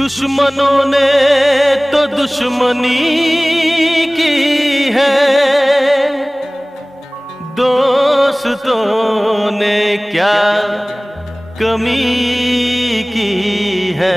दुश्मनों ने तो दुश्मनी की है। दोस्तों ने क्या कमी की है?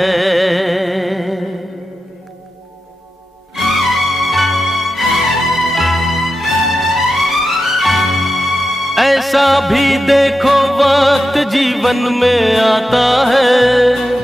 ऐसा भी देखो वक्त जीवन में आता है।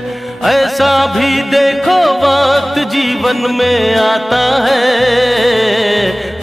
ऐसा भी देखो वक्त जीवन में आता है।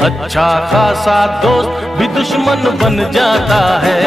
अच्छा खासा दोस्त भी दुश्मन बन जाता है।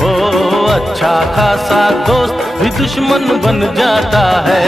ओ अच्छा खासा दोस्त भी दुश्मन बन जाता है।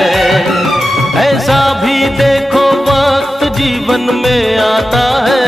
ऐसा भी देखो वक्त जीवन में आता है।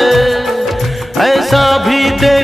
ऐसा भी देखो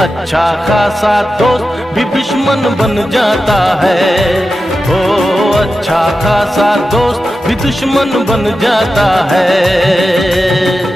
अच्छा खासा दोस्त भी दुश्मन बन जाता है। ओ अच्छा खासा दोस्त भी दुश्मन बन जाता है।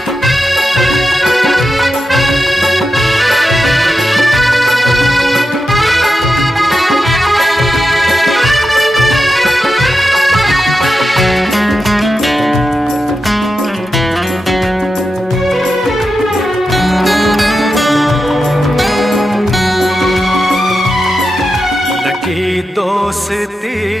दोस्ती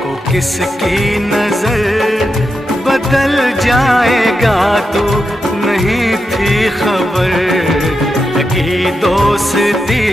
को किसकी नज़र बदल जाएगा तो नहीं थी खबर? लगी दोस्ती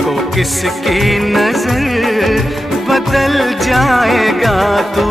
को किसकी नज़र बदल जाएगा तो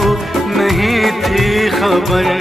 नहीं थी खबर?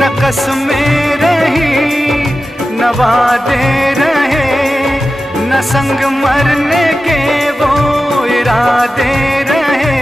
न कसमें रही, न वादे रहे, न संग मरने के वो इरादे रहे।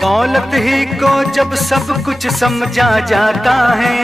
दौलत ही को जब सब कुछ समझा जाता है।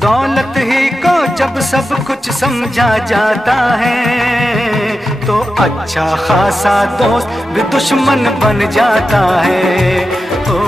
दौलत ही को जब सब कुछ समझा जाता है। तो अच्छा खासा दोस्त भी दुश्मन बन जाता है। ओ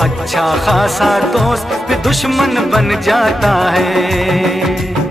अच्छा खासा दोस्त भी दुश्मन बन जाता है।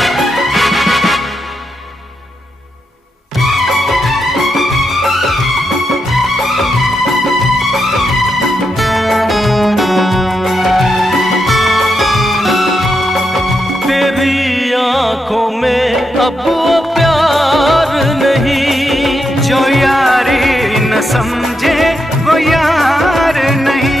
अब वो प्यार नहीं जो यारी न समझे वो यार नहीं।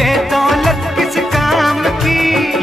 ये दौलत किस काम की?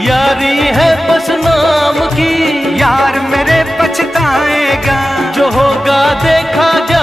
यारी है बस नाम की। यार मेरे पछताएगा। जो होगा देखा जाएगा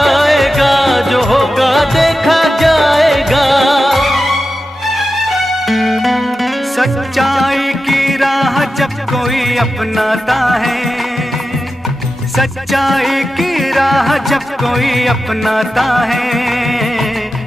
सच्चाई की राह जब कोई अपनाता है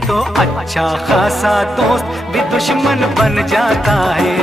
तो अच्छा खासा दोस्त भी दुश्मन बन जाता है।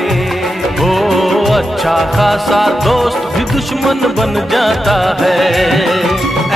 ओ अच्छा खासा दोस्त भी दुश्मन बन जाता है।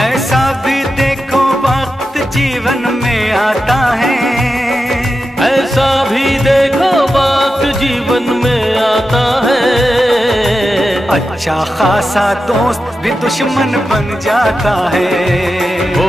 ऐसा भी देखो वक्त जीवन में आता अच्छा खासा दोस्त भी दुश्मन बन जाता है। ओ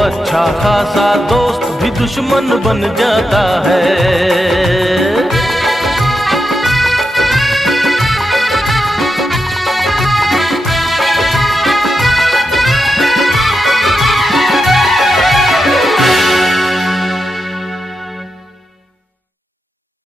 अच्छा खासा दोस्त भी दुश्मन बन जाता है।